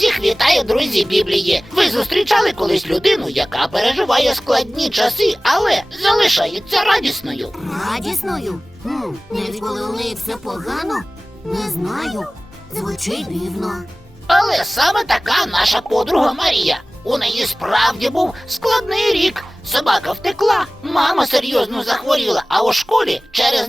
Всіх вітає, друзі Біблії. Ви зустрічали колись людину, яка переживає складні часи, але залишається радісною. Радісною? Хм, навіть коли у неї все погано? Не знаю. Звучить дивно. Але саме така наша подруга Марія. У неї справді був складний рік. Собака втекла, мама серйозно захворіла, а у школі через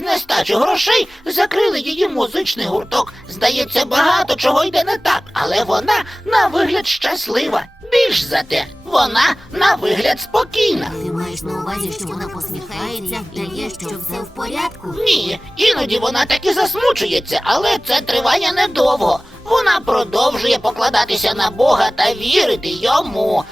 нестачу грошей закрили її музичний гурток. Здається, багато чого йде не так, але вона на вигляд щаслива. Більш за те, вона на вигляд спокійна. Маєш на увазі, що вона посміхається, вдає, що все в порядку. Ні, іноді вона таки засмучується, але це триває недовго. Вона продовжує покладатися на Бога та вірити йому.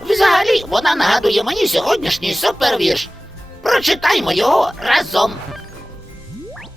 Взагалі, вона нагадує мені сьогоднішній супервірш. Прочитаймо його разом.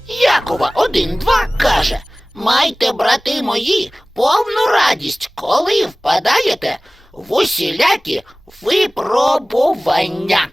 Якова 1.2 каже: Майте, брати мої, повну радість, коли впадаєте в усілякі випробування.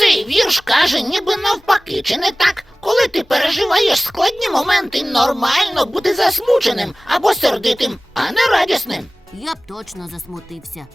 Цей вірш каже, ніби навпаки, чи не так? Коли ти переживаєш складні моменти, нормально бути засмученим або сердитим, а не радісним. Я б точно засмутився.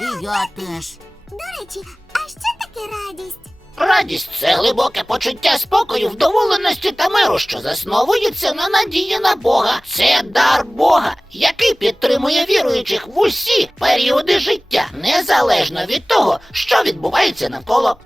І я теж. До речі, а що таке радість? Радість це глибоке почуття спокою, вдоволеності та миру, що засновується на надії на Бога. Це дар Бога, який підтримує віруючих в усі періоди життя, незалежно від того, що відбувається навколо.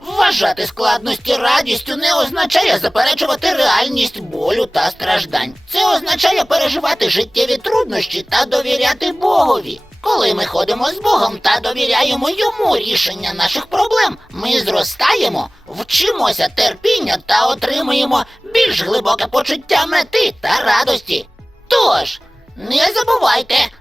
Вважати складності радістю не означає заперечувати реальність болю та страждань. Це означає переживати життєві труднощі та довіряти Богові. Коли ми ходимо з Богом та довіряємо йому рішення наших проблем, ми зростаємо, вчимося терпіння та отримуємо більш глибоке почуття мети та радості. Тож, не забувайте,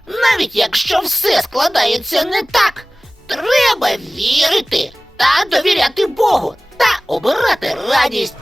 навіть якщо все складається не так, треба вірити та довіряти Богу та обирати радість.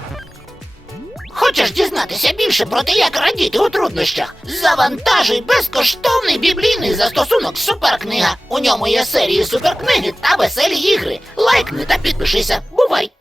Хочеш дізнатися більше про те, як радіти у труднощах? Завантажуй безкоштовний біблійний застосунок Суперкнига. У ньому є серії суперкниги та веселі ігри. Лайкни та підпишися. Бувай!